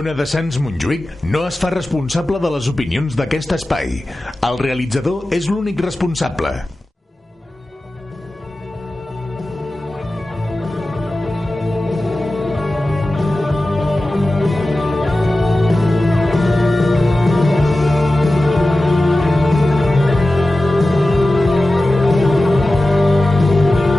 Ona de Sants Montjuïc no es fa responsable de les opinions d'aquest espai. El realitzador és l'únic responsable.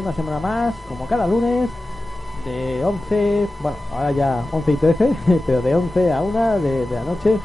Una semana más, como cada lunes, de 11, bueno, ahora ya 11 y 13, pero de 11 a 1 de, de la noche.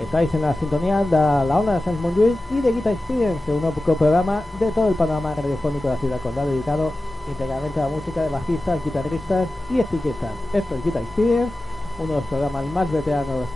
Estáis en la sintonía de la Ona de Sans Montjuïc y de Guitar Experience, un nuevo programa de todo el panorama radiofónico de la ciudad condal dedicado integralmente a la música de bajistas, guitarristas y etiquetas. Esto es Guitar Experience, uno de los programas más veteranos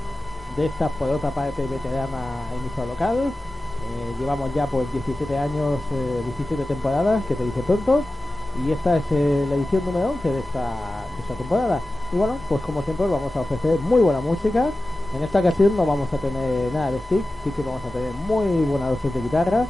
de esta, por otra parte, veterana emisora local. Eh, llevamos ya pues 17 años, eh, 17 temporadas, que te dice pronto, y esta es eh, la edición número 11 de esta, temporada. Y bueno, pues como siempre vamos a ofrecer muy buena música. En esta ocasión no vamos a tener nada de stick, sí que vamos a tener muy buena dosis de guitarra.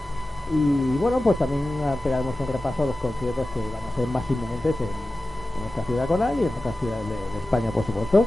Y bueno, pues también pegaremos un repaso a los conciertos que van a ser más inminentes en, en esta ciudad conal y en otras ciudades de, España, por supuesto.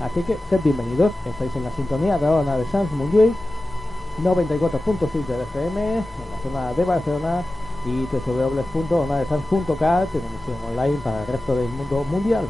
Así que sed bienvenidos, estáis en la sintonía de Ona de Sans Mundial 94.6 del FM en la zona de Barcelona y www.onadesans.cat en emisión online para el resto del mundo mundial.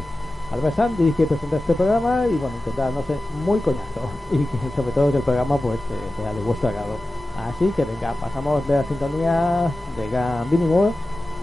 Albert Sanz dirige y presenta este programa y bueno, intentar no ser muy coñazo y que sobre todo que el programa pues eh, sea de vuestro agrado. Así que venga, pasamos de la sintonía de Gran Moore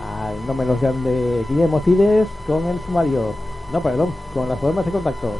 al no menos grande Guillermo Cides con el sumario, no perdón, con las formas de contacto.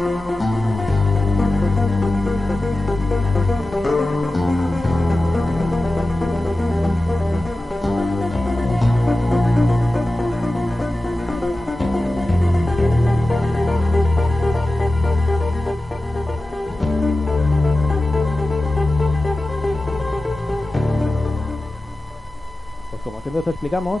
Explicamos,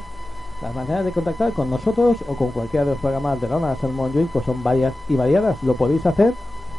las maneras de contactar con nosotros o con cualquiera de los programas de la ONA Salmon Joy pues son varias y variadas. Lo podéis hacer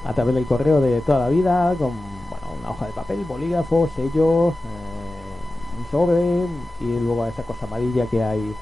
a través del correo de toda la vida, con bueno, una hoja de papel, bolígrafo, sellos, eh, un sobre y luego esa cosa amarilla que hay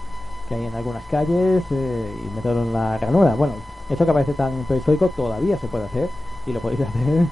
que hay en algunas calles eh, y meterlo en la ranura. Bueno, eso que parece tan prehistórico todavía se puede hacer y lo podéis hacer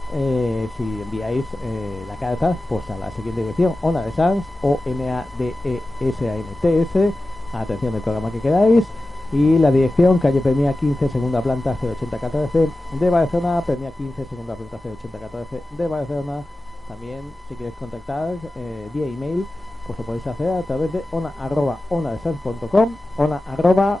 eh, si enviáis eh, la carta pues a la siguiente dirección Ona de Sans o N A D E S A N T S atención del programa que queráis y la dirección calle Premia 15 segunda planta 08014 de Barcelona Premia 15 segunda planta 08014 de Barcelona. También si queréis contactar eh, vía email pues lo podéis hacer a través de ona arroba onadesans.com ona arroba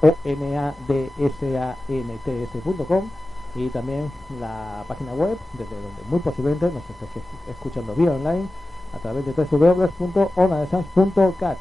o n a d s a n t s.com y también la página web desde donde muy posiblemente nos estéis escuchando vía online a través de www.onadesans.cat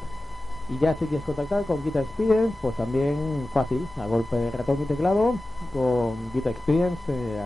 y ya si quieres contactar con Guitar Experience pues también fácil a golpe de ratón y teclado con Guitar Experience eh,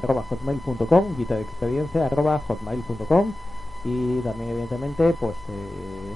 y también evidentemente pues eh,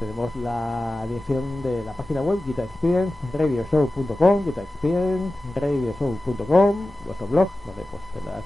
tenemos la dirección de la página web Guitar Experience radioshow.com Guitar Experience radioshow.com vuestro blog donde pues tendrás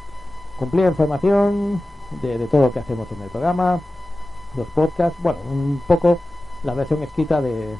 cumplida información de, de todo lo que hacemos en el programa los podcasts bueno un poco la versión escrita de,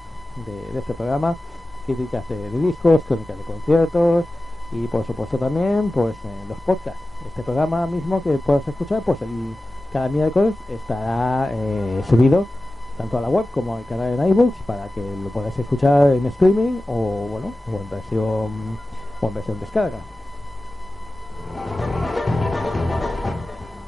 de, este programa críticas de, de, discos crónicas de conciertos y por supuesto también pues eh, los podcasts. Este programa mismo que puedas escuchar pues el, cada miércoles estará eh, subido tanto a la web como al canal en iBooks para que lo podáis escuchar en streaming o bueno o en versión o en versión descarga.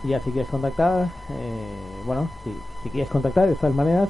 Y así quieres contactar eh, bueno, si, si quieres contactar de estas maneras,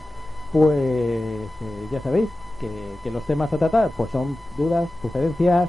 pues eh, ya sabéis que, que los temas a tratar pues son dudas, sugerencias,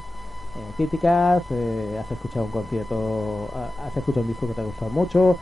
eh, críticas, eh, has escuchado un concierto, has escuchado un disco que te ha gustado mucho,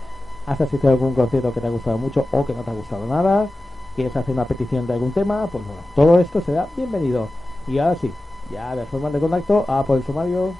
has asistido a algún concierto que te ha gustado mucho o que no te ha gustado nada, quieres hacer una petición de algún tema, pues bueno, todo esto será bienvenido. Y ahora sí, ya de formas de contacto, a por el sumario.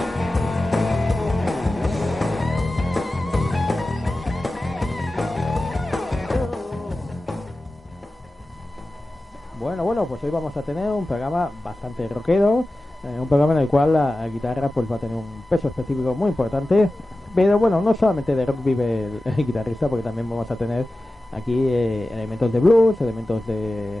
Pues hoy vamos a tener un programa bastante rockero, eh, un programa en el cual la, guitarra pues va a tener un peso específico muy importante, pero bueno, no solamente de rock vive el, guitarrista, porque también vamos a tener aquí eh, elementos de blues, elementos de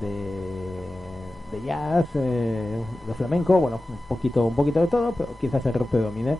de, jazz, eh, de flamenco, bueno, un poquito, un poquito de todo, pero quizás el rock predomine.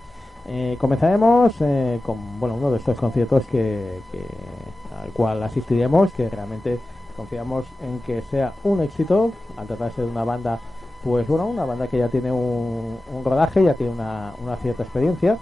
Eh, comenzaremos eh, con bueno uno de estos conciertos que, que al cual asistiremos, que realmente confiamos en que sea un éxito, al tratarse de una banda, pues bueno, una banda que ya tiene un, un rodaje, ya tiene una, una cierta experiencia,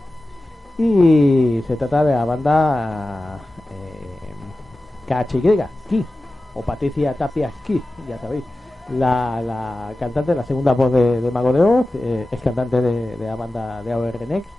y se trata de la banda eh, Ki, o Patricia Tapia Ki, ya sabéis. La, la cantante, la segunda voz de, Mago de Oz, eh, es cantante de, la banda de AOR Next,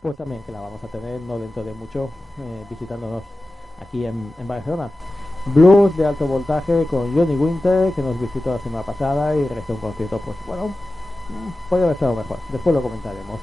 pues también que la vamos a tener no dentro de mucho eh, visitándonos aquí en Barcelona. Blues de alto voltaje con Johnny Winter que nos visitó la semana pasada y realizó un concierto pues bueno mm, puede haber estado mejor. Después lo comentaremos.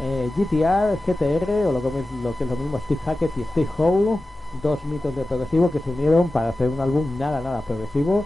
Eh, GTR, GTR o lo que, es lo mismo Steve Hackett y Steve Howe dos mitos de progresivo que se unieron para hacer un álbum nada nada progresivo.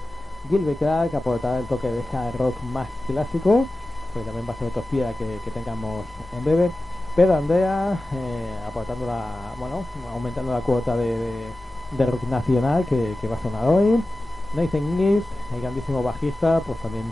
Gilbert Clark aportará el toque de hard rock más clásico que también va a ser otra que, tengamos en breve. Pedro Andrea eh, aportando la bueno aumentando la cuota de de rock nacional que, que, va a sonar hoy. Nathan Inglis, el grandísimo bajista, pues también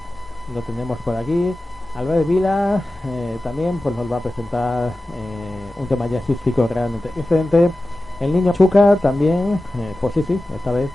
lo tenemos por aquí. Albert Vila eh, también pues nos va a presentar eh, un tema jazzístico realmente diferente. El niño Machuca también, eh, pues sí, sí, esta vez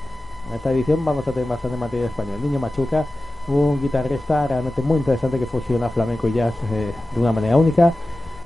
en esta edición vamos a tener bastante materia español. El niño Machuca, un guitarrista realmente muy interesante que fusiona flamenco y jazz eh, de una manera única.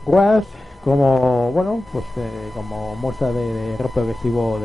Guas, como bueno pues eh, como muestra de, rock progresivo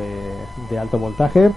de, alto voltaje.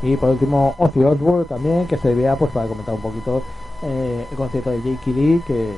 Y por último Ozzy Osbourne también que se vea pues para comentar un poquito eh, el concierto de Jake Lee que,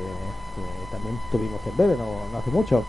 también tuvimos en breve no hace mucho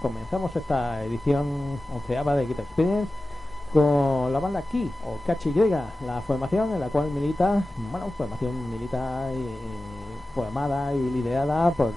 comenzamos esta edición onceava de Guitar Experience con la banda Ki o KHY, la formación en la cual milita, bueno, formación milita y, formada y liderada por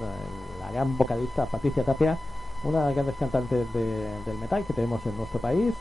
la gran vocalista Patricia Tapia, una de las grandes cantantes de, del metal que tenemos en nuestro país.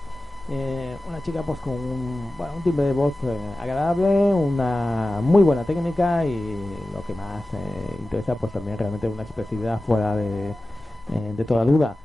Eh, una chica pues con un, bueno, timbre de voz eh, agradable, una muy buena técnica y lo que más eh, interesa pues también realmente una expresividad fuera de, eh, de toda duda.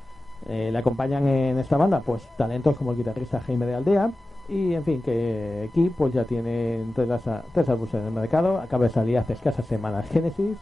Eh, le acompañan en esta banda pues talentos como el guitarrista Jaime de Aldea y en fin que aquí pues ya tiene tres, álbumes en el mercado, acaba de salir hace escasas semanas Genesis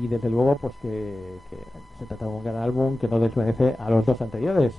y desde luego pues que, que se trata de un gran álbum que no desmerece a los dos anteriores.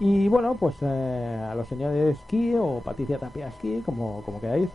Y bueno, pues eh, a los señores Ski o Patricia Tapia Ski, como, como queráis,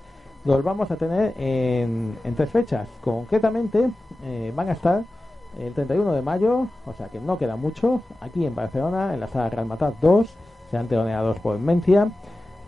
los vamos a tener en, en tres fechas. Concretamente, eh, van a estar el 31 de mayo, o sea que no queda mucho, aquí en Barcelona, en la sala Real Matat 2, serán teloneados por Mencia.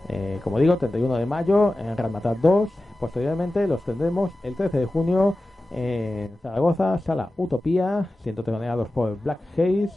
Eh, como digo, 31 de mayo en Real Matat 2. Posteriormente los tendremos el 13 de junio en Zaragoza, sala Utopía, siendo teloneados por Black Haze.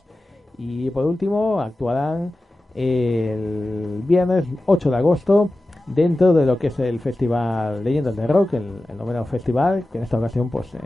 Y por último, actuarán el viernes 8 de agosto dentro de lo que es el festival Leyendas de Rock, el, el noveno festival, que en esta ocasión, pues, eh,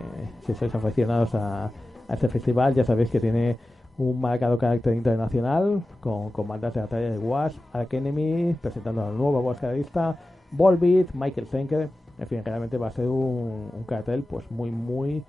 si sois aficionados a, este festival, ya sabéis que tiene un marcado carácter internacional, con, con bandas de la talla de Wasp, Ark Enemy, presentando al nuevo voz guitarrista, Volbeat, Michael Schenker, en fin, realmente va a ser un, un cartel, pues, muy, muy,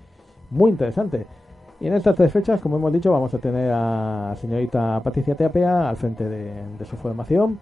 muy interesante. Y en estas tres fechas, como hemos dicho, vamos a tener a señorita Patricia Teapea al frente de, su formación.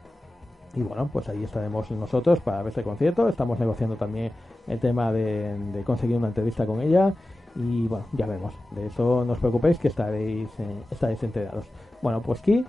Y bueno, pues ahí estaremos nosotros para ver este concierto. Estamos negociando también el tema de conseguir una entrevista con ella. Y bueno, ya vemos. De eso no os preocupéis que estaréis, eh, estaréis enterados. Bueno, pues aquí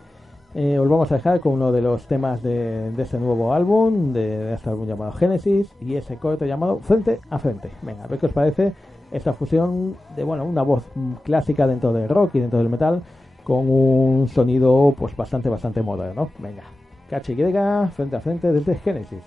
eh, os vamos a dejar con uno de los temas de, este nuevo álbum, de, este álbum llamado Genesis, y ese corte llamado Frente a Frente. Venga, a ver qué os parece esta fusión de bueno una voz clásica dentro del rock y dentro del metal con un sonido pues bastante bastante moderno venga cachi griega frente a frente desde Genesis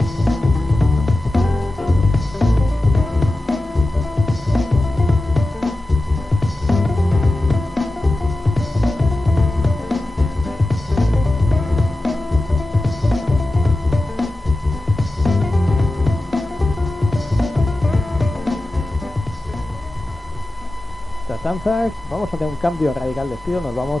Vamos a tener un cambio radical de estilo. Nos vamos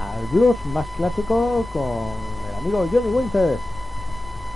al blues más clásico con el amigo Johnny Winter.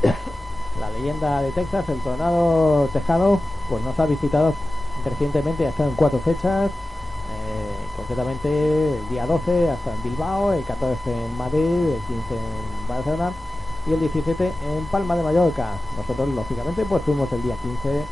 La leyenda de Texas, el tornado tejano, pues nos ha visitado recientemente, ha estado en cuatro fechas, eh, concretamente el día 12 hasta en Bilbao, el 14 en Madrid, el 15 en Barcelona y el 17 en Palma de Mallorca. Nosotros, lógicamente, pues fuimos el día 15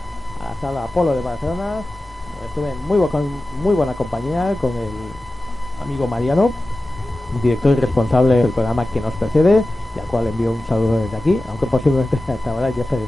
a la sala Apolo de Barcelona. Estuve en muy, con muy buena compañía con el amigo Mariano, director y responsable del programa que nos precede, y al cual envío un saludo desde aquí, aunque posiblemente hasta ahora ya esté,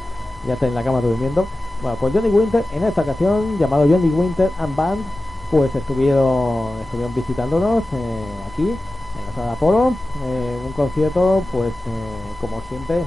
ya esté en la cama durmiendo. Bueno, pues Johnny Winter, en esta ocasión, llamado Johnny Winter and Band, pues estuvieron, estuvieron visitándonos eh, aquí, en la sala Apolo, eh, un concierto, pues eh, como siempre,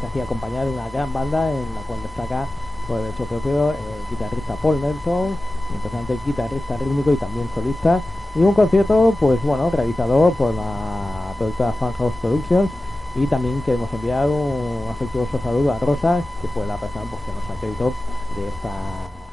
se hacía acompañar de una gran banda en la cual destaca por el hecho propio el guitarrista Paul Nelson, interesante guitarrista rítmico y también solista, y un concierto, pues bueno, realizado por la productora Funhouse Productions, y también queremos enviar un afectuoso saludo a Rosa, que fue la persona pues, que nos acreditó de esta,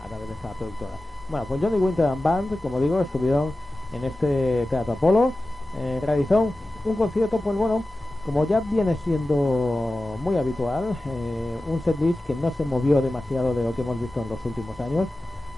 a través de esta productora. Bueno, pues Johnny Winter and Band, como digo, estuvieron en este Teatro Apolo, eh, realizó un concierto, pues bueno, como ya viene siendo muy habitual, eh, un setlist que no se movió demasiado de lo que hemos visto en los últimos años,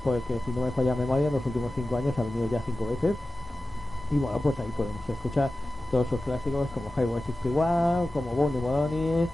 porque si no me falla memoria, en los últimos cinco años ha venido ya cinco veces. Y bueno, pues ahí podemos escuchar todos sus clásicos como Highway 61, como Bonnie Modoni, eh,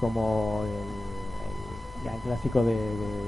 como el, clásico de,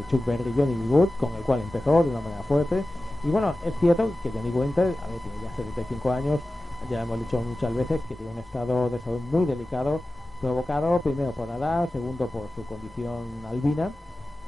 Chuck Berry, Johnny Wood, con el cual empezó de una manera fuerte. Y bueno, es cierto que Johnny Winter, a ver, tiene ya 75 años, ya hemos dicho muchas veces que tiene un estado de salud muy delicado, provocado primero por la segundo por su condición albina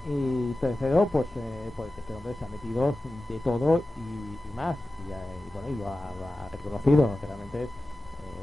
y tercero pues eh, pues este hombre se ha metido de todo y, más y, bueno y lo ha, reconocido realmente eh,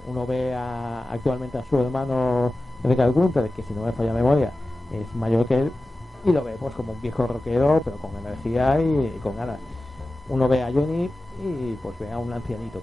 uno ve actualmente a su hermano Ricardo Gunther que si no me falla memoria es mayor que él y lo ve pues como un viejo rockero pero con energía y, con ganas. Uno ve a Johnny y pues ve a un ancianito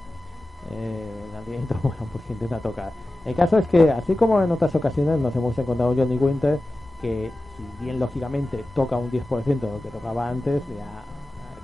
eh, el ancianito bueno pues intenta tocar el caso es que así como en otras ocasiones nos hemos encontrado Johnny Winter que si bien lógicamente toca un 10% de lo que tocaba antes, ya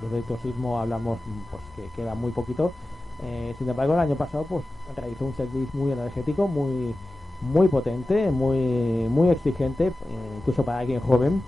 de virtuosismo hablamos pues que queda muy poquito. Eh, sin embargo, el año pasado pues realizó un setlist muy energético, muy muy potente, muy muy exigente, eh, incluso para alguien joven.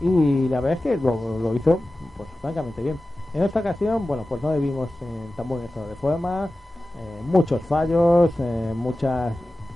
Y la verdad es que lo, hizo pues francamente bien. En esta ocasión, bueno, pues no debimos en tan buen estado de forma, eh, muchos fallos, muchas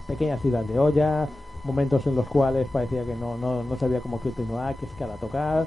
pequeñas idas de olla, momentos en los cuales parecía que no, no, no sabía cómo continuar, que es que a tocar.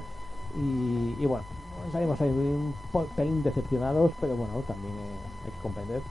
Y, y, bueno, salimos ahí un pelín decepcionados, pero bueno, también hay que comprender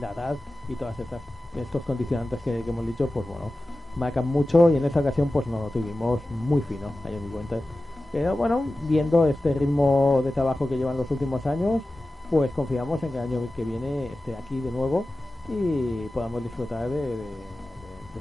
la edad y todas estas estos condicionantes que, hemos dicho, pues bueno, marcan mucho y en esta ocasión pues no lo tuvimos muy fino, hay mi cuenta. Pero bueno, viendo este ritmo de trabajo que llevan los últimos años, pues confiamos en que el año que viene esté aquí de nuevo y podamos disfrutar de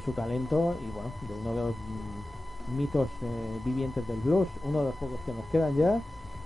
su talento y bueno, de uno de los mm, mitos eh, vivientes del blues, uno de los pocos que nos quedan ya.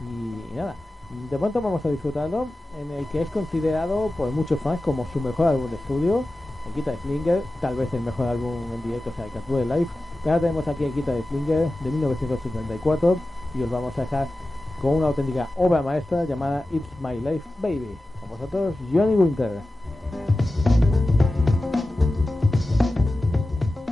Y, nada, de pronto vamos a disfrutarlo en el que es considerado por muchos fans como su mejor álbum de estudio, el Guitar Slinger, tal vez el mejor álbum en directo sea el Catwood Live, ahora tenemos aquí el Guitar Slinger de 1954 y os vamos a dejar con una auténtica obra maestra llamada It's My Life Baby. Con vosotros, Johnny Winter.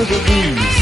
Off the blues.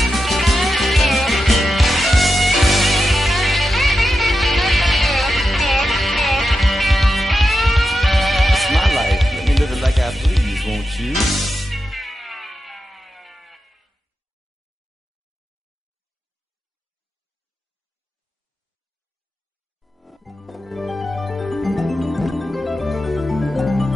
It's my life. Let me live it like I please, won't you?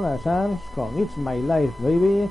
Honor Sans con It's My Life Baby,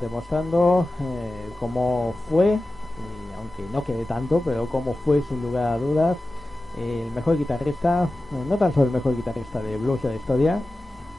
demostrando eh, cómo fue, aunque no quede tanto, pero cómo fue sin lugar a dudas el mejor guitarrista, eh, no tan solo el mejor guitarrista de blues de historia,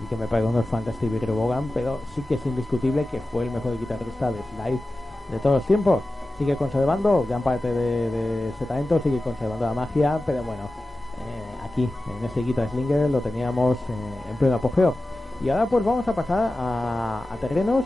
y que me parece uno fan de Stevie Ray Vaughan, pero sí que es indiscutible que fue el mejor guitarrista de slide de todos los tiempos. Sigue conservando gran parte de, ese talento, sigue conservando la magia, pero bueno, eh, aquí en este Guitar Slinger lo teníamos en pleno apogeo. Y ahora pues vamos a pasar a, a terrenos,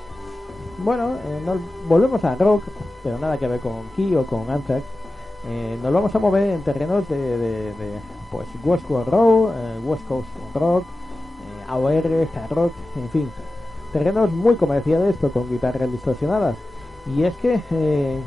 bueno, eh, nos volvemos a rock, pero nada que ver con Key o con Anthrax. Eh, nos vamos a mover en terrenos de, de- pues West Coast Rock, eh, West Coast Rock, eh, AOR, hard rock, en fin, terrenos muy comerciales pero con guitarras distorsionadas. Y es que,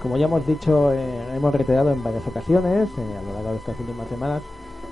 como ya hemos dicho, hemos reiterado en varias ocasiones a lo largo de estas últimas semanas,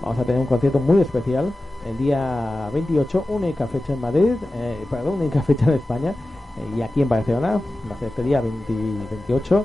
vamos a tener un concierto muy especial el día 28, única fecha en Madrid, eh, perdón, única fecha en España eh, y aquí en Barcelona, va a ser este día 20 28.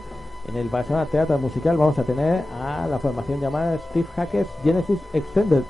En el Barcelona Teatro Musical vamos a tener a la formación llamada Steve Hackers Genesis Extended.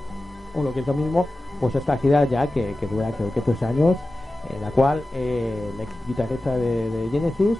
o lo que es lo mismo, pues esta gira ya que, que dura creo que tres años, en la cual eh, el ex guitarrista de, Genesis,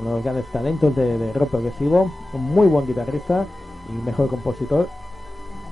uno de los grandes talentos de, de rock progresivo, un muy buen guitarrista y mejor compositor,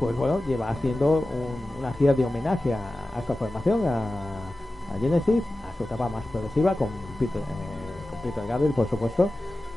pues bueno, lleva haciendo un- una gira de homenaje a, esta formación, a, Genesis, a su etapa más progresiva con Peter, eh, con Peter Gabriel, por supuesto.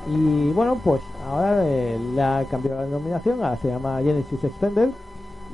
Y bueno, pues ahora eh, le ha cambiado la denominación, ahora se llama Genesis Extended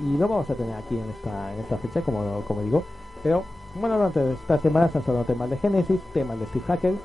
y lo vamos a tener aquí en esta, en esta fecha, como, como digo. Pero bueno, durante estas semanas han sonado temas de Genesis, temas de Steve Hackett,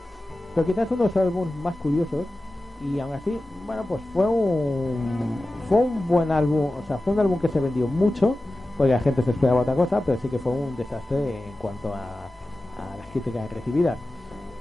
pero quizás uno de los álbumes más curiosos y aún así, bueno, pues fue un fue un buen álbum, o sea, fue un álbum que se vendió mucho, porque la gente se esperaba otra cosa, pero sí que fue un desastre en cuanto a, a las críticas recibidas.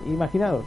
Imaginaros,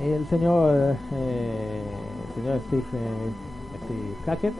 el señor eh, el señor Steve, eh, Steve Hackett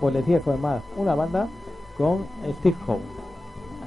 pues decide formar una banda con Steve Howe.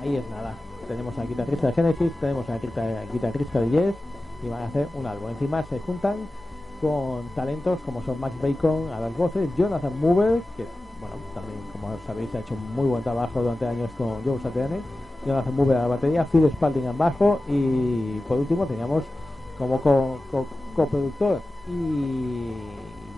Ahí es nada. Tenemos al guitarrista de Genesis, tenemos guitar- guitarrista de Yes y van a hacer un álbum. Encima se juntan con talentos como son Max Bacon a las voces, Jonathan Mover, que bueno, también como sabéis ha hecho muy buen trabajo durante años con Joe Satriani, Jonathan Mover a la batería, Phil Spalding en bajo y por último teníamos como co- co- coproductor y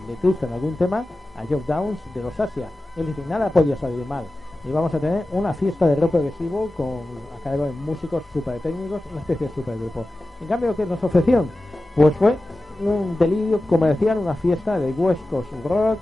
letrista en algún tema a Joe Downs de los Asia. Es decir, nada podía salir mal. Y vamos a tener una fiesta de rock progresivo con a de músicos super técnicos, una especie de supergrupo. En cambio, que nos ofrecieron, pues fue un delirio comercial, una fiesta de West Coast Rock,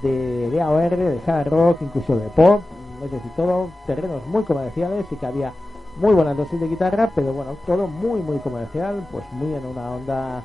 de, de AOR, de hard rock, incluso de pop, es decir, todo terrenos muy comerciales y que había muy buena dosis de guitarra, pero bueno, todo muy, muy comercial, pues muy en una onda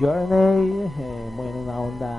Journey, eh, muy en una onda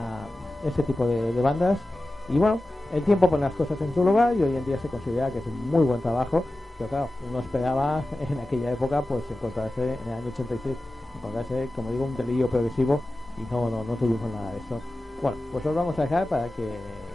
ese tipo de, de bandas. Y bueno, el tiempo pone las cosas en su lugar y hoy en día se considera que es un muy buen trabajo, pero claro, uno esperaba en aquella época pues encontrarse en el año 86, encontrarse, como digo, un delirio progresivo y no, no, no tuvimos nada de eso. Bueno, pues os vamos a dejar para que,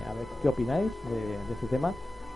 a ver qué opináis de, de este tema.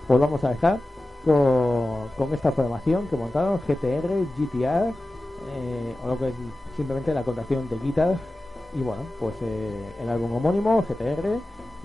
Os vamos a dejar con, con esta formación que montaron GTR, GTR, eh, o lo que es simplemente la contracción de guitar. Y bueno, pues eh, el álbum homónimo, GTR,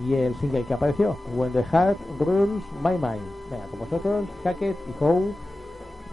y el single que apareció, When the Heart Rules My Mind. Venga, con vosotros, Hackett y Howe,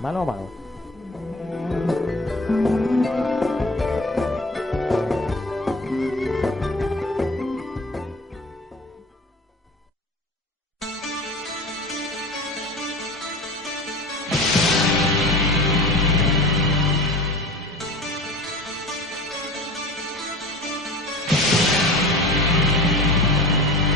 mano a mano.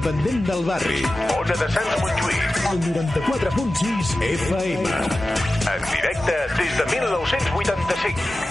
Independent del barri. Ona de Sant Montjuïc. El 94.6 FM. En directe des de 1985.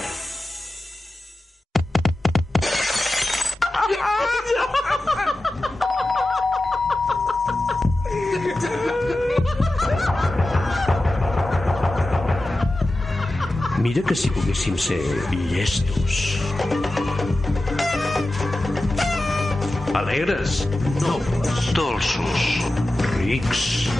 Rics,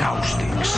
càustics,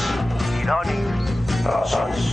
irònics, ressons,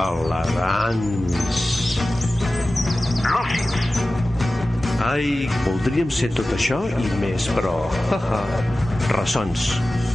elegants, lúcids. Ai, voldríem ser tot això i més, però... Ha, ha. Ressons.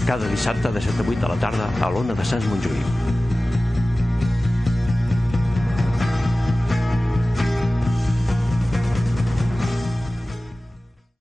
Cada dissabte de 7 a 8 de la tarda a l'Ona de Sants Montjuïc.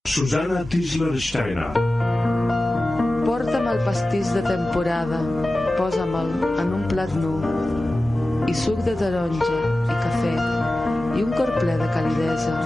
Susana Tisler Steiner. Porta'm el pastís de temporada, posa-me'l en un plat nu, i suc de taronja, i cafè, i un cor ple de calidesa,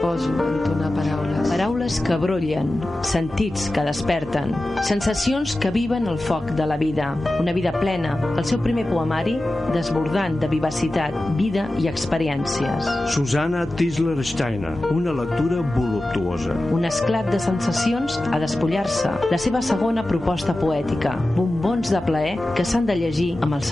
poso a entonar paraules. Paraules que brollen, sentits que desperten, sensacions que viven el foc de la vida, una vida plena, el seu primer poemari desbordant de vivacitat, vida i experiències. Susana Tisler Steiner, una lectura voluptuosa. Un esclat de sensacions a despullar-se. La seva segona proposta poètica, bombons de plaer que s'han de llegir amb els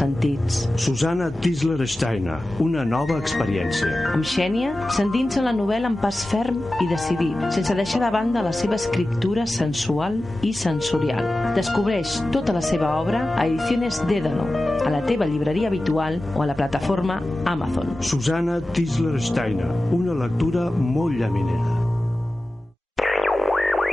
sentits. Susana Tisler Steiner, una nova experiència. Amb Xènia s'endinsa en la novel·la amb pas ferm i decidit, sense deixar de banda la seva escriptura sensual i sensorial. Descobreix tota la seva obra a Ediciones Dédalo, a la teva llibreria habitual o a la plataforma Amazon. Susana Tisler Steiner, una lectura molt llaminera.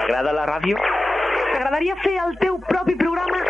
T'agrada la ràdio? T'agradaria fer el teu propi programa?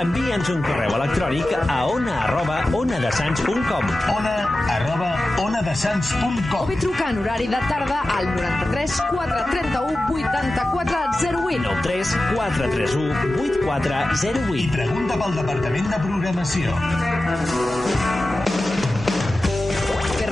Envia'ns un correu electrònic a ona arroba onadesans.com Ona arroba onadesans.com O bé trucar en horari de tarda al 93 431 84 08. 93 431 8408 i pregunta pel Departament de Programació.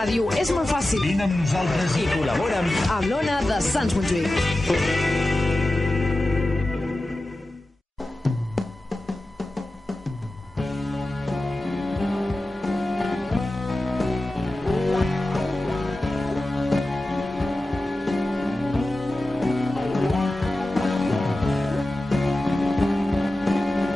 Ràdio és molt fàcil. Vine amb nosaltres i col·labora amb Amb l'Ona de Sants Montjuïc.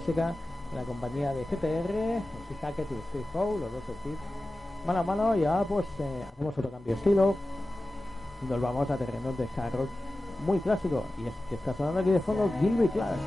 Música en la compañía de GTR, y Steve Howe, los dos Steve, mano a mano y ahora pues eh, hacemos otro cambio de estilo nos vamos a terrenos de hard muy clásico y es que está sonando aquí de fondo Gilby Clark.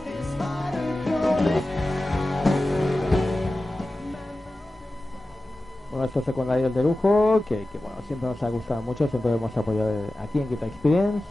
De estos secundarios de lujo que, bueno siempre nos ha gustado mucho, siempre hemos apoyado aquí en Guitar Experience.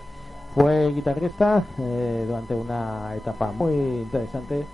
Fue guitarrista eh, durante una etapa muy interesante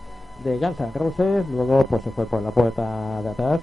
de Guns Roses, luego pues se fue por la puerta de atrás,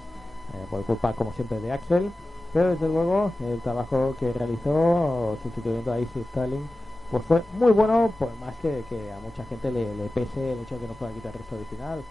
eh, por culpa como siempre de Axel, pero desde luego el trabajo que realizó sustituyendo a Izzy Starling pues fue muy bueno, por más que, que a mucha gente le, pese el hecho de que no fuera el guitarrista original,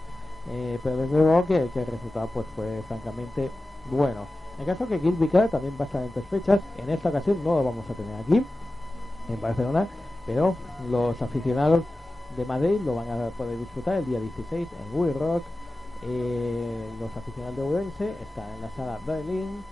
eh, pero desde luego que, el resultado pues fue francamente bueno. En caso que Gil Vicar también va a estar en tres fechas, en esta ocasión no lo vamos a tener aquí, en Barcelona, pero los aficionados de Madrid lo van a poder disfrutar el día 16 en We Rock. Eh, los aficionados de Ourense están en la sala Berlin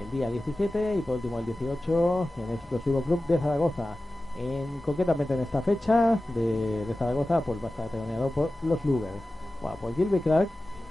el día 17 y por último el 18 en el Explosivo Club de Zaragoza. En, concretamente en esta fecha de, de Zaragoza pues va a estar teloneado por los Lugers. Bueno, pues Gilby Clark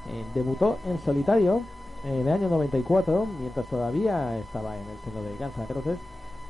eh, debutó en solitario en el año 94 mientras todavía estaba en el seno de Guns N' Roses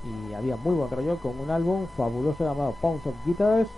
y había muy buen rollo con un álbum fabuloso llamado Pounds of Guitars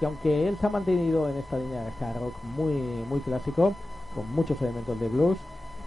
que aunque él se ha mantenido en esta línea de hard rock muy muy clásico con muchos elementos de blues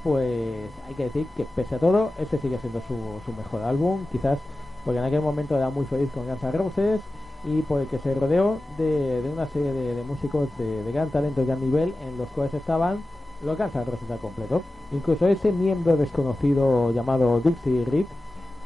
pues hay que decir que pese a todo este sigue siendo su, su mejor álbum. Quizás porque en aquel momento era muy feliz con Guns N' Roses y por el que se rodeó de, de una serie de, músicos de, gran talento y gran nivel en los cuales estaban los Guns N' Roses al completo. Incluso ese miembro desconocido llamado Dixie Reed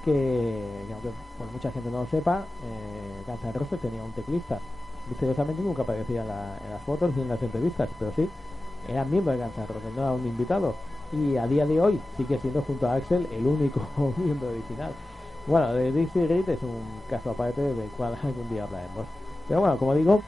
que, aunque mucha gente no lo sepa eh, Guns Roses tenía un teclista misteriosamente nunca aparecía en, la, en, las fotos ni en las entrevistas pero sí era miembro de Guns N' Roses no era un invitado y a día de hoy sigue siendo junto a Axel el único miembro original bueno, de Dixie Reed es un caso aparte del cual algún día hablaremos. Pero bueno, como digo,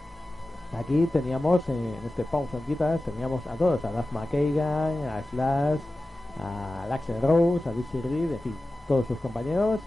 aquí teníamos en este Pounds teníamos a todos, a Duff McKagan, a Slash, a Axel Rose, a Dixie Reed, en fin, todos sus compañeros.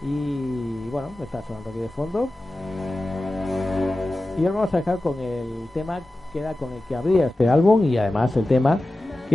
Y bueno, está sonando aquí de fondo. Y ahora vamos a dejar con el tema que era con el que abría este álbum y además el tema que,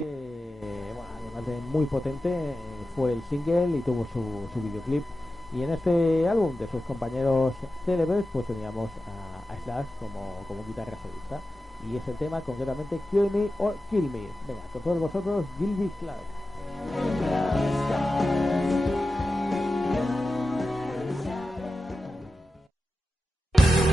bueno, además de muy potente, fue el single y tuvo su, su videoclip. Y en este álbum de sus compañeros célebres, pues teníamos a, Slash como, como guitarra solista. Y es el tema concretamente Kill Me or Kill Me. Venga, con todos vosotros, Gilby Clark.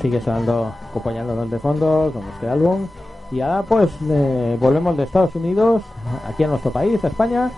Sigue sonando, acompañándonos de fondo con este álbum. Y ahora pues eh, volvemos de Estados Unidos aquí a nuestro país, a España,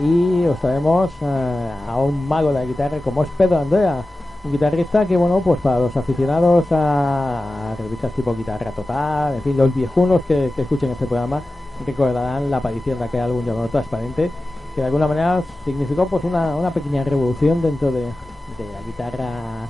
y os traemos eh, a un mago de la guitarra como es Pedro Andrea, un guitarrista que bueno pues para los aficionados a, revistas tipo Guitarra Total, en fin, los viejunos que, escuchen este programa recordarán la aparición de aquel álbum llamado Transparente, que de alguna manera significó pues una, una pequeña revolución dentro de, de la guitarra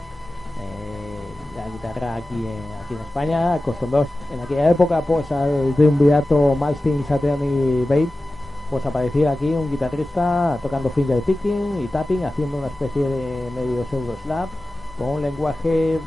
eh, la guitarra aquí en, aquí en España, acostumbrados en aquella época pues al triunvirato Malstein, Saturn y Babe, pues aparecía aquí un guitarrista tocando finger picking y tapping, haciendo una especie de medio pseudo slap, con un lenguaje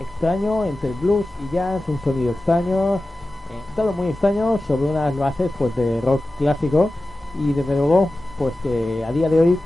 extraño entre blues y jazz, un sonido extraño, eh, todo muy extraño sobre unas bases pues de rock clásico. Y desde luego pues que a día de hoy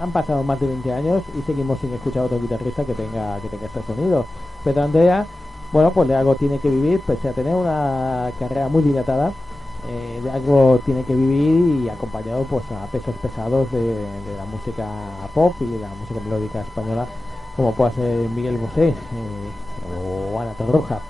han pasado más de 20 años y seguimos sin escuchar a otro guitarrista que tenga que tenga este sonido. Pedro Andrea, bueno, pues de algo tiene que vivir, pese a tener una carrera muy dilatada, eh, de algo tiene que vivir y acompañado pues a pesos pesados de, la música pop y de la música melódica española, como puede ser Miguel Bosé eh, o Ana Torroja.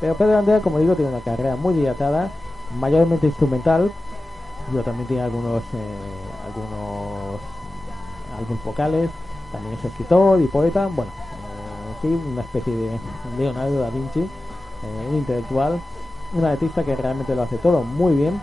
Pero Pedro Andrea, como digo, tiene una carrera muy dilatada, mayormente instrumental, yo también tiene algunos eh, algunos álbumes vocales, también es escritor y poeta, bueno, eh, sí, una especie de Leonardo da Vinci, eh, un intelectual, un artista que realmente lo hace todo muy bien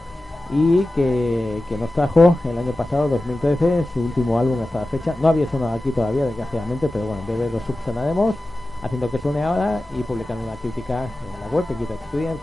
y que, nos trajo el año pasado, 2013, su último álbum hasta la fecha. No había sonado aquí todavía, desgraciadamente, pero bueno, en breve lo subsanaremos, haciendo que suene ahora y publicando una crítica en la web Experience,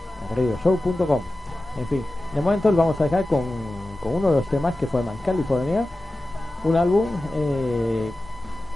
en fin, de momento vamos a dejar con, con uno de los temas que fue Man California un álbum eh,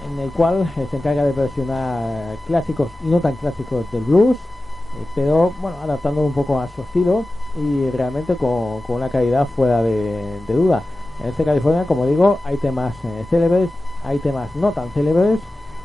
en el cual eh, se encarga de versionar clásicos y no tan clásicos del blues, eh, pero bueno, adaptando un poco a su estilo y realmente con, una calidad fuera de, duda. En este California, como digo, hay temas célebres, hay temas no tan célebres,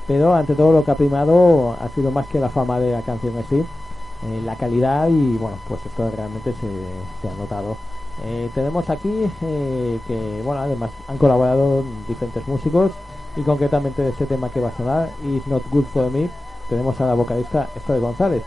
pero ante todo lo que ha primado ha sido más que la fama de la canción en sí, la calidad y bueno, pues esto realmente se, se ha notado eh, tenemos aquí eh, que, bueno, además han colaborado diferentes músicos y concretamente de este tema que va a sonar, It's Not Good For Me, tenemos a la vocalista de González,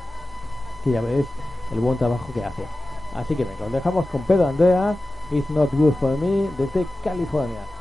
que ya veis el buen trabajo que hace. Así que venga, os dejamos con Pedro Andrea, It's Not Good For Me, desde California.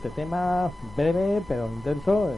Este tema breve pero intenso,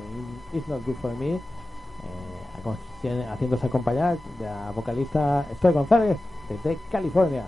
It's Not Good For Me, eh, haciéndose acompañar de la vocalista Estoy González desde California.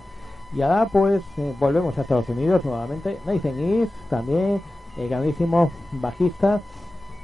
Y ahora pues eh, volvemos a Estados Unidos nuevamente. Nathan East, también eh, grandísimo bajista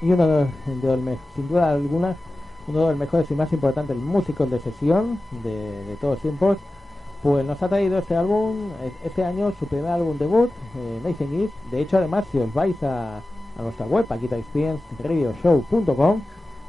y uno de los, sin duda alguna, uno de los mejores y más importantes músicos de sesión de, de todos tiempos pues nos ha traído este álbum, este año su primer álbum debut, eh, East. De hecho, además, si os vais a, a nuestra web, show.com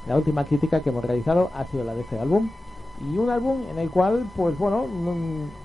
la última crítica que hemos realizado ha sido la de este álbum. Y un álbum en el cual, pues bueno,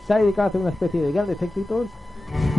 se ha dedicado a hacer una especie de grandes éxitos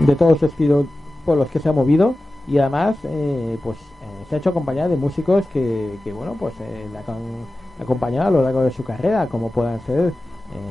de todos los estilos por los que se ha movido. Y además, eh, pues eh, se ha hecho acompañar de músicos que, que bueno, pues eh, la han acompañado a lo largo de su carrera, como puedan ser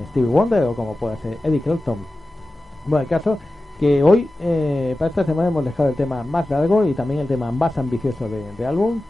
Stevie Wonder o como puede ser Eddie Clinton. Bueno, el caso que hoy, eh, para esta semana, hemos dejado el tema más largo y también el tema más ambicioso de, álbum,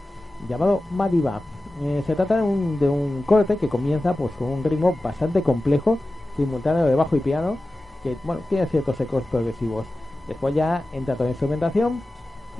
llamado Madiba. Eh, se trata de un, de un corte que comienza pues con un ritmo bastante complejo, simultáneo de bajo y piano, que bueno, tiene ciertos ecos progresivos. Después ya entra toda la instrumentación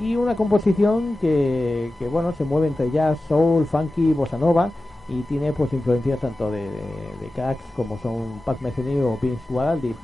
y una composición que, que bueno, se mueve entre jazz, soul, funky, bossa nova y tiene pues influencias tanto de, de, cracks como son Pat Metheny o Vince Guadaldi.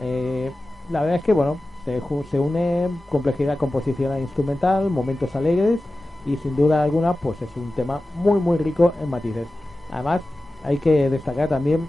Eh, la verdad es que bueno, se, une complejidad composición instrumental, momentos alegres y sin duda alguna pues es un tema muy muy rico en matices. Además hay que destacar también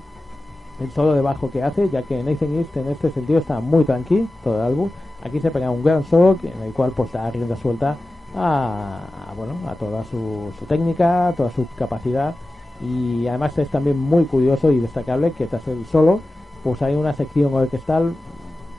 el solo de bajo que hace, ya que Nathan East en este sentido está muy tranquilo todo el álbum. Aquí se pega un gran solo en el cual pues da rienda suelta a, bueno a toda su, su técnica, a toda su capacidad y además es también muy curioso y destacable que tras el solo pues hay una sección orquestal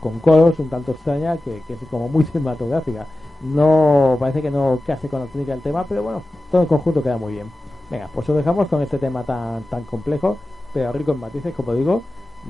con coros un tanto extraña que, es como muy cinematográfica. No parece que no case con la técnica del tema pero bueno todo en conjunto queda muy bien. Venga pues os dejamos con este tema tan tan complejo pero rico en matices como digo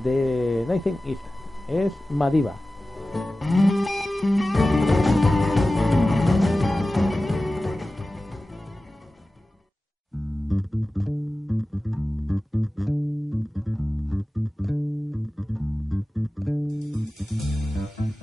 de Nathan East. Es Madiba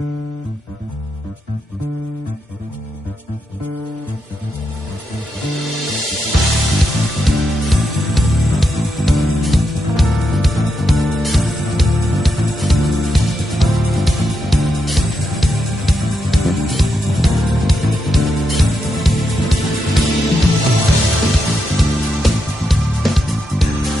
thank mm -hmm. you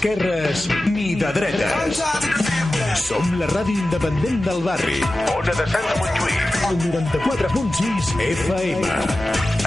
d'esquerres ni de dretes. Som la ràdio independent del barri. Ona de Sant Montjuïc. El 94.6 FM.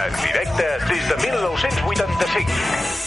En directe des de 1985.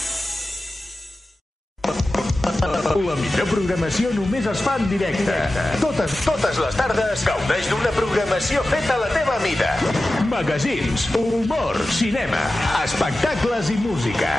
La millor programació només es fa en directe. Totes, totes les tardes gaudeix d'una programació feta a la teva mida. Magazins, humor, cinema, espectacles i música.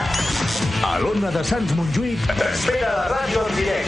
A de Sants Montjuïc t'espera la ràdio en.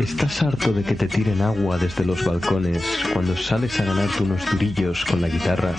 ¿Estás harto de que te tiren agua desde los balcones cuando sales a ganarte unos durillos con la guitarra?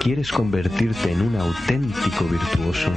¿Quieres convertirte en un auténtico virtuoso?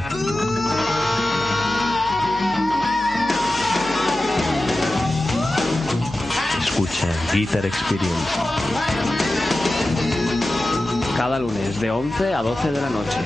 Escucha Guitar Experience. Cada lunes de 11 a 12 de la noche.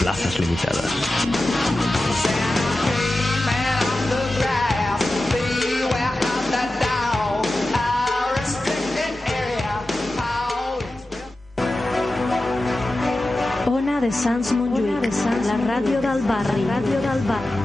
Plazas limitadas. Sants Montjuïc, la ràdio del barri. Ràdio del barri.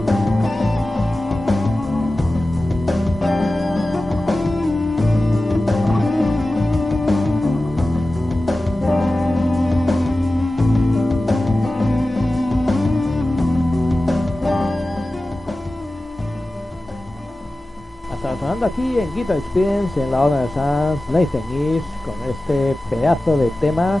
Aquí en Guitar Experience, en la onda de Sans, Nathan East, con este pedazo de tema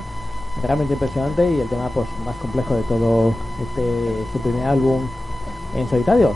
realmente impresionante y el tema pues más complejo de todo este su primer álbum en solitario,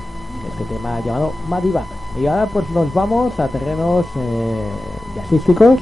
este tema llamado Madiba. Y ahora pues nos vamos a terrenos eh, jazzísticos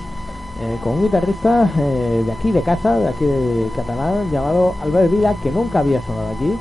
eh, con un guitarrista eh, de aquí de casa, de aquí de Catalán, llamado Albert Vila, que nunca había sonado aquí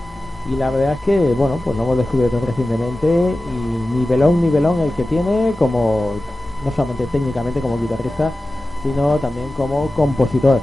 y la verdad es que bueno pues lo hemos descubierto recientemente y nivelón nivelón el que tiene como no solamente técnicamente como guitarrista sino también como compositor.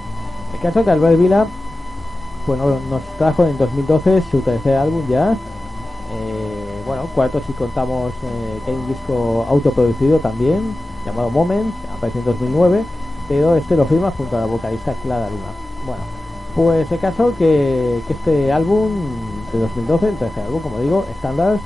El caso que Albert Vila bueno nos trajo en 2012 su tercer álbum ya. Eh, bueno cuarto si contamos eh, que hay un disco autoproducido también llamado Moments apareció en 2009 pero este lo firma junto a la vocalista Clara Luna. Bueno pues el caso que, este álbum de 2012, el tercer álbum, como digo, estándares,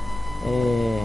eh,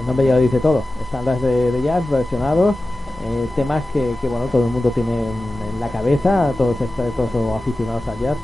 el nombre ya lo dice todo, estándares de, jazz versionados, eh, temas que, bueno todo el mundo tiene en, la cabeza, todos estos, los aficionados al jazz,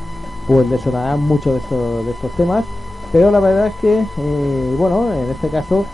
pues les sonarán mucho de, esto, de estos temas, pero la verdad es que, eh, bueno, en este caso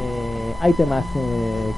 eh, hay temas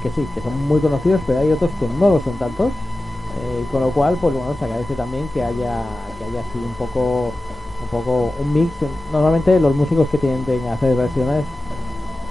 que sí, que son muy conocidos, pero hay otros que no lo son tantos. Eh, con lo cual pues bueno se agradece también que haya que haya así un poco un poco un mix. Normalmente los músicos que tienden a hacer versiones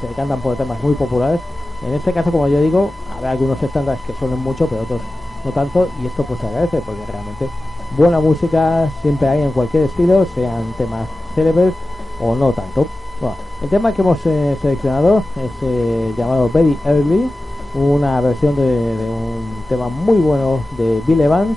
se decantan por temas muy populares. En este caso como yo digo habrá algunos estándares que suenen mucho pero otros no tanto y esto pues se agradece porque realmente buena música siempre hay en cualquier estilo sean temas célebres o no tanto. Bueno, el tema que hemos eh, seleccionado es eh, llamado Very Early una versión de, de, un tema muy bueno de Bill Evans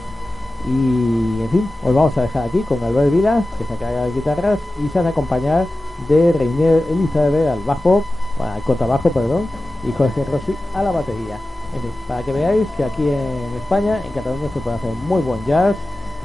y en fin, os vamos a dejar aquí con Albert Vila que se carga las guitarras y se hace acompañar de Reinier Elizabeth al bajo, bueno, al contrabajo, perdón, y Jorge Rossi a la batería. En fin, para que veáis que aquí en España, en Cataluña se puede hacer muy buen jazz,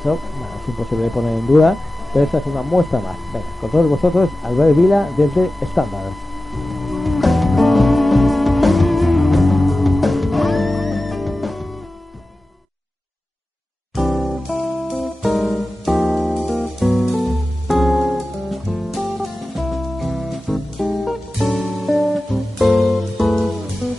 eso es imposible de poner en duda, pero esta es una muestra más. Venga, con todos vosotros, Albert Vila desde Standards.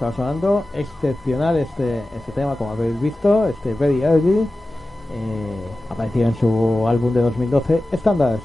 Estado sonando excepcional este, este tema, como habéis visto, este Very Early, eh, apareció en su álbum de 2012, Standards.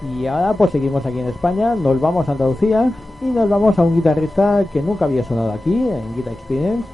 Y ahora pues seguimos aquí en España, nos vamos a Andalucía y nos vamos a un guitarrista que nunca había sonado aquí, en Guitar Experience,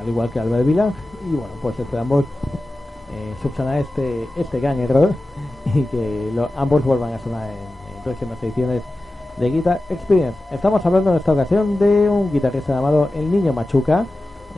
al igual que Albert Vila, y bueno, pues esperamos eh, subsanar este, este gran error y que ambos vuelvan a sonar en, en próximas ediciones de Guitar Experience. Estamos hablando en esta ocasión de un guitarrista llamado El Niño Machuca,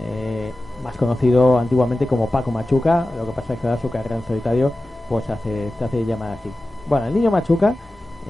eh, más conocido antiguamente como Paco Machuca, lo que pasa es que ahora su carrera en solitario pues hace, se hace llamar así. Bueno, El Niño Machuca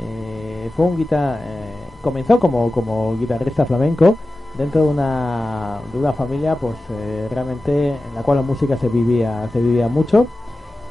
eh, fue un guitar eh, comenzó como, como guitarrista flamenco dentro de una, de una familia pues realmente en la cual la música se vivía se vivía mucho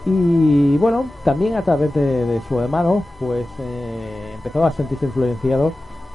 y bueno, también a través de, su hermano, pues eh, empezó a sentirse influenciado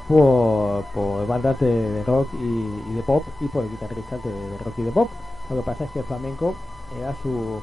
por, por bandas de, rock y, de pop y por guitarristas de, de rock y de pop. Lo que pasa es que el flamenco era su,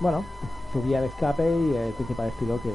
bueno, su vía de escape y el principal estilo que,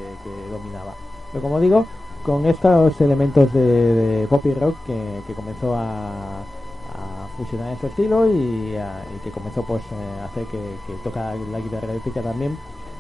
dominaba. Pero como digo, con estos elementos de, pop y rock que, comenzó a, a fusionar en su estilo y, a- y que comenzó pues eh, a hacer que, que toca la guitarra eléctrica también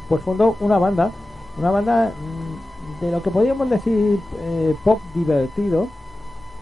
pues fundó una banda una banda mm, de lo que podríamos decir eh, pop divertido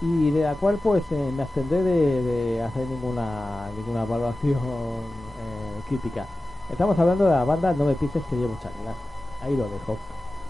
y de la cual pues eh, me abstendré de, hacer ninguna ninguna evaluación eh, crítica. Estamos hablando de la banda No me pises que llevo chanclas ahí lo dejo.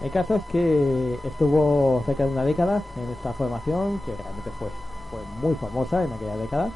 El caso es que estuvo cerca de una década en esta formación que realmente fue, fue muy famosa en aquella década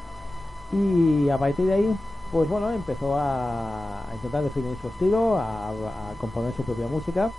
y a partir de ahí pues bueno empezó a, intentar definir su estilo a, componer su propia música.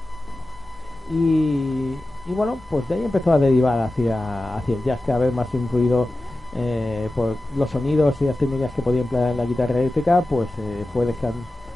Y, y bueno pues de ahí empezó a derivar hacia, hacia el jazz cada vez más influido eh, por los sonidos y las técnicas que podía emplear la guitarra eléctrica pues eh, fue decan-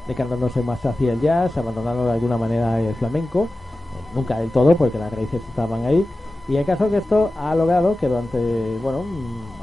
decantándose más hacia el jazz abandonando de alguna manera el flamenco. Eh, nunca del todo porque las raíces estaban ahí y el caso que esto ha logrado que durante, bueno,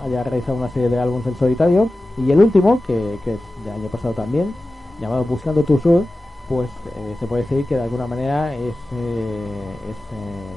haya realizado una serie de álbumes en solitario y el último, que, que es del año pasado también, llamado Buscando tu Sur, pues eh, se puede decir que de alguna manera es, eh, es eh,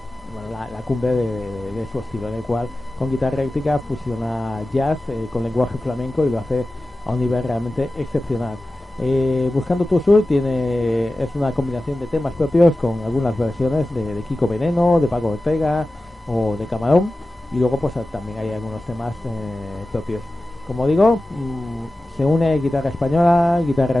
bueno, la, cumbre de, su estilo, en el cual con guitarra eléctrica fusiona jazz con lenguaje flamenco y lo hace a un nivel realmente excepcional. Eh, Buscando tu Sur tiene es una combinación de temas propios con algunas versiones de, de Kiko Veneno, de Paco Ortega o de Camarón y luego pues también hay algunos temas eh, propios. Como digo, mm, se une guitarra española, guitarra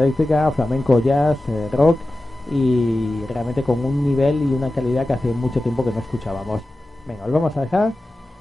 eléctrica, flamenco, jazz, eh, rock y realmente con un nivel y una calidad que hace mucho tiempo que no escuchábamos. Venga, os vamos a dejar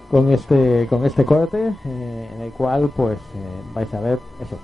con este con este corte eh, en el cual pues eh, vais a ver eso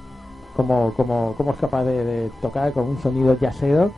cómo, cómo, cómo es capaz de, tocar con un sonido jazzero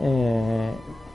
eh,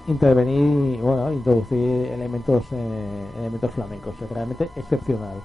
intervenir bueno introducir elementos eh, elementos flamencos. Es realmente excepcional.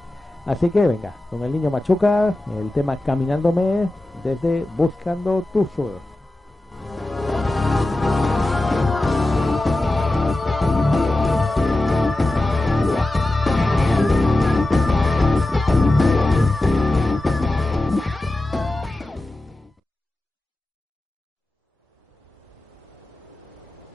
Así que venga con el niño machuca el tema caminándome desde buscando tu sur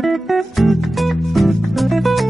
thank you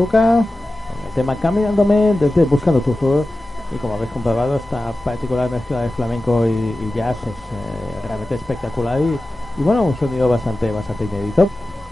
El tema Caminándome desde Buscando tu Sur. Y como habéis comprobado, esta particular mezcla de flamenco y, y jazz es eh, realmente espectacular y, y bueno, un sonido bastante, bastante inédito.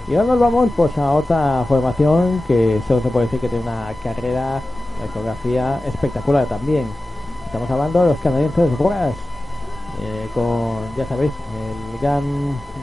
Y ahora nos vamos pues a otra formación que solo se puede decir que tiene una carrera, una discografía espectacular también. Estamos hablando de los canadienses Rush, eh, con, ya sabéis, el gran,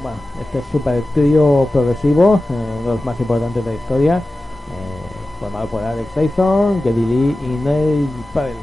bueno, este super trío progresivo, eh, uno de los más importantes de la historia, eh, formado por Alex Tyson, Geddy Lee y Neil Pavel.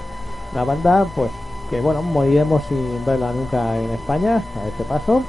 Una banda, pues, que bueno, moriremos sin verla nunca en España, a este paso,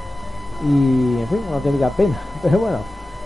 y en fin, una auténtica pena, pero bueno,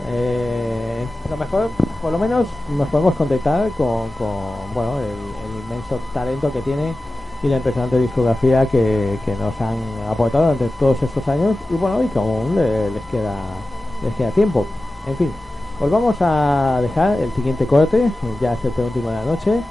eh, lo mejor, por lo menos, nos podemos contactar con, con bueno, el, inmenso talento que tiene y la impresionante discografía que, que nos han aportado durante todos estos años. Y bueno y que aún le- les queda les queda tiempo. En fin pues vamos a dejar el siguiente corte ya es el penúltimo de la noche.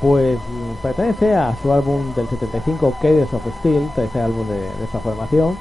Pues mm, pertenece a su álbum del 75 Cadence of Steel tercer álbum de, de esa formación.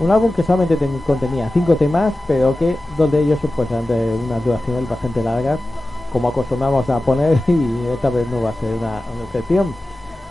Un álbum que solamente ten- contenía cinco temas pero que dos de ellos pues eran de unas duraciones bastante largas como acostumbramos a poner y esta vez no va a ser una, excepción.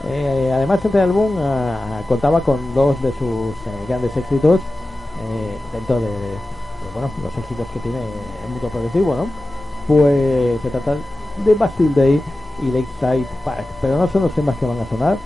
Eh, además, este álbum ah, contaba con dos de sus eh, grandes éxitos eh, dentro de, de, bueno, los éxitos que tiene el mundo progresivo, ¿no? Pues se trata de Bastille y Lakeside Park, pero no son los temas que van a sonar,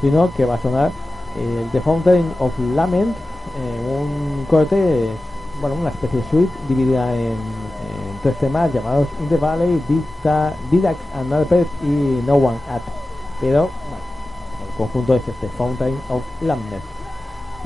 sino que va a sonar el The Fountain of Lament, eh, un corte, bueno, una especie de suite dividida en, tres temas llamados In the Valley, Dicta, Didax and Alpert y No One At. Pero, bueno, el conjunto es este Fountain of Lambert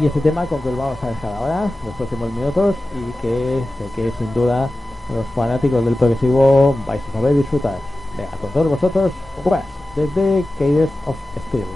y este tema con que lo vamos a dejar ahora los próximos minutos y que que sin duda los fanáticos del progresivo vais a saber disfrutar. Venga con todos vosotros Rush desde Cadence of Steel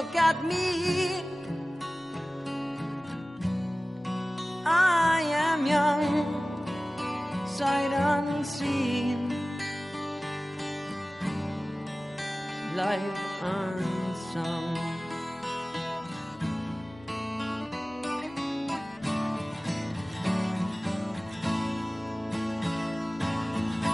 Look at me. I am young sight unseen, life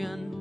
vision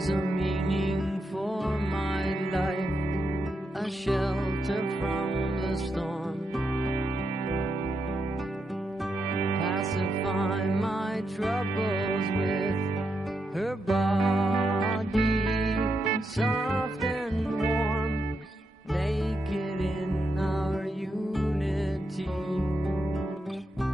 eyes on me.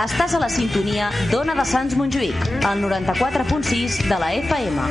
Estàs a la sintonia d'Ona de Sants Montjuïc, el 94.6 de la FM.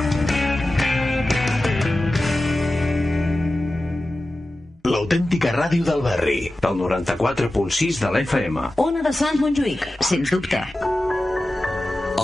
L'autèntica ràdio del barri. Del 94.6 de la FM. Ona de Sants Montjuïc, sens dubte.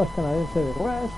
Los canadienses de Rush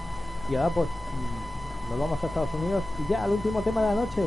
y ahora pues mm, nos vamos a Estados Unidos y ya el último tema de la noche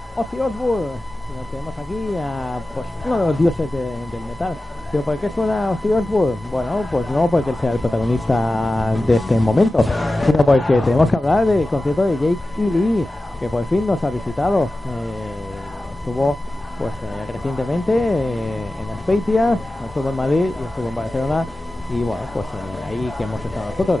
Ozzy Osbourne nos tenemos aquí a pues uno de los dioses de- del metal pero ¿por qué suena Ozzy Osbourne? bueno pues no porque sea el protagonista de este momento sino porque tenemos que hablar del concierto de Jake E. Lee que por fin nos ha visitado Eh, estuvo pues eh, recientemente eh, en Aspeitia estuvo en Madrid y estuvo en Barcelona y bueno, pues eh, ahí que hemos estado nosotros.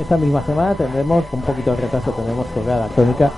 Esta misma semana tendremos, con un poquito de retraso, tendremos colgada la crónica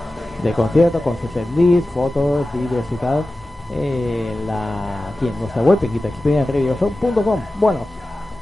de concierto con sus setlist, fotos, vídeos y tal. eh, la, aquí en nuestra web, quitaexperienceradioshow.com. Bueno,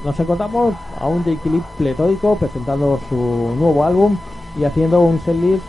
nos encontramos a un Jake Lee pletórico presentando su nuevo álbum y haciendo un setlist,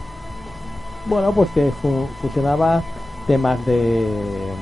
bueno, pues que fu- fusionaba temas de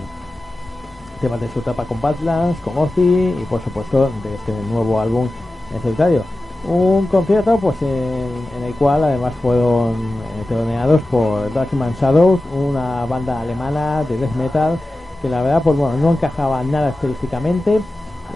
temas de su etapa con Badlands, con Ozzy y por supuesto de este nuevo álbum en. Un concierto pues en, el cual además fueron eh, teloneados por Darkman Shadows, una banda alemana de death metal que la verdad pues bueno no encajaba nada estilísticamente.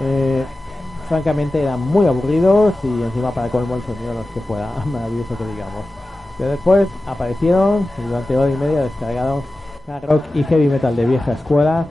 Eh, francamente eran muy aburridos y encima para colmo el sonido no es que fuera maravilloso que digamos. Pero después aparecieron y durante hora y media descargaron rock y heavy metal de vieja escuela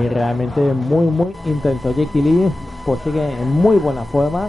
y realmente muy muy intenso. Jake Lee pues sigue en muy buena forma,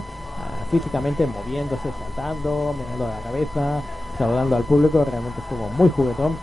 físicamente moviéndose, saltando, mirando la cabeza, saludando al público, realmente estuvo muy juguetón.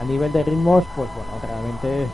A nivel de ritmos, pues bueno, realmente eh,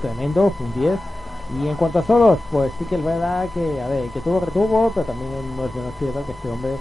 tremendo, un 10. Y en cuanto a solos, pues sí que es verdad que, a ver, que tuvo retuvo, pero también no es menos cierto que este hombre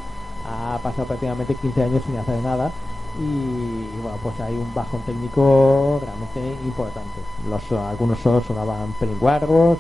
ha pasado prácticamente 15 años sin hacer nada y, bueno, pues hay un bajón técnico realmente importante. Los, algunos solos sonaban pelinguarros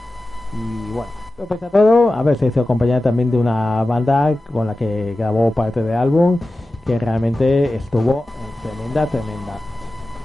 y bueno, pero pese a todo, a ver, se hizo acompañar también de una banda con la que grabó parte del álbum que realmente estuvo tremenda, tremenda.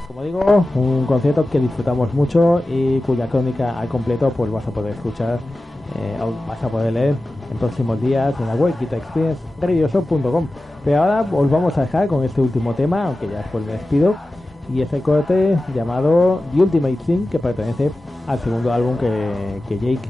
Como digo, un concierto que disfrutamos mucho y cuya crónica al completo pues vas a poder escuchar eh, vas a poder leer en próximos días en la web guitarexperience.com Pero ahora os vamos a dejar con este último tema, aunque ya después me despido, y es el corte llamado The Ultimate Thing, que pertenece al segundo álbum que, que Jake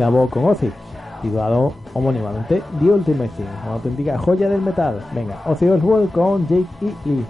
grabó con Ozzy, titulado homónimamente The Ultimate Thing, una auténtica joya del metal. Venga, Ozzy Osbourne con Jake E. Lee.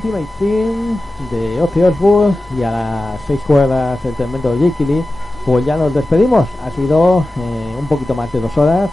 Ultimate Team de Ozzy Osbourne y a las seis cuerdas el tremendo Lee, pues ya nos despedimos. Ha sido eh, un poquito más de dos horas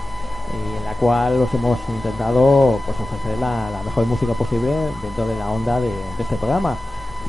y en la cual os hemos intentado pues ofrecer la, mejor música posible dentro de la onda de, este programa.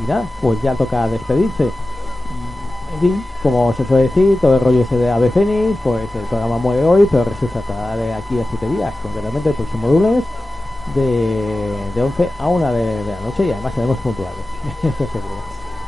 Y nada, pues ya toca despedirse. En fin, como se suele decir, todo el rollo ese de Ave Fénix, pues el programa muere hoy, pero resulta de aquí a 7 días, concretamente el próximo lunes, de, de 11 a 1 de, de la noche y además seremos puntuales.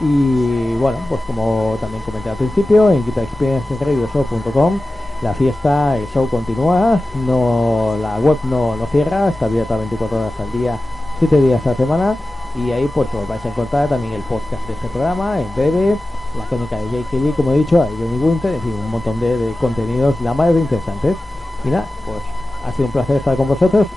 Y bueno, pues como también comenté al principio, en guitarexperiencesradioshow.com la fiesta, el show continúa, no la web no, no cierra, está abierta 24 horas al día, 7 días a la semana y ahí pues os vais a encontrar también el podcast de este programa en breve, la crónica de Jake Kelly, como he dicho, hay Johnny Winter, es decir, un montón de, de contenidos, la mayoría interesantes. Y nada, pues ha sido un placer estar con vosotros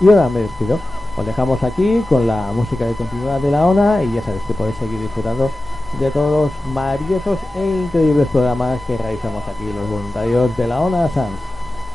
y ahora me despido. Os dejamos aquí con la música de continuidad de la ONA y ya sabéis que podéis seguir disfrutando de todos los maravillosos e increíbles programas que realizamos aquí los voluntarios de la ONA Sans.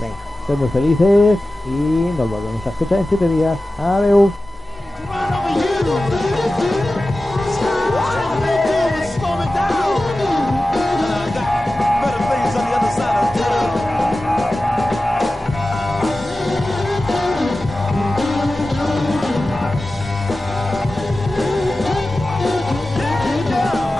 Venga, sed muy felices y nos volvemos a escuchar en 7 días. Adiós.